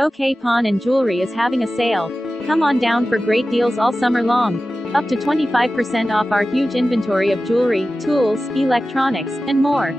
OK Pawn and Jewelry is having a sale. Come on down for great deals all summer long. Up to 25% off our huge inventory of jewelry, tools, electronics, and more.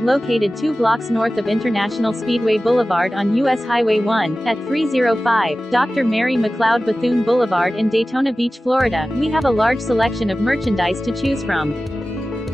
Located two blocks north of International Speedway Boulevard on US Highway 1, at 305 Dr. Mary McLeod Bethune Boulevard in Daytona Beach, Florida, we have a large selection of merchandise to choose from.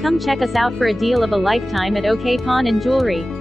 Come check us out for a deal of a lifetime at OK Pawn and Jewelry.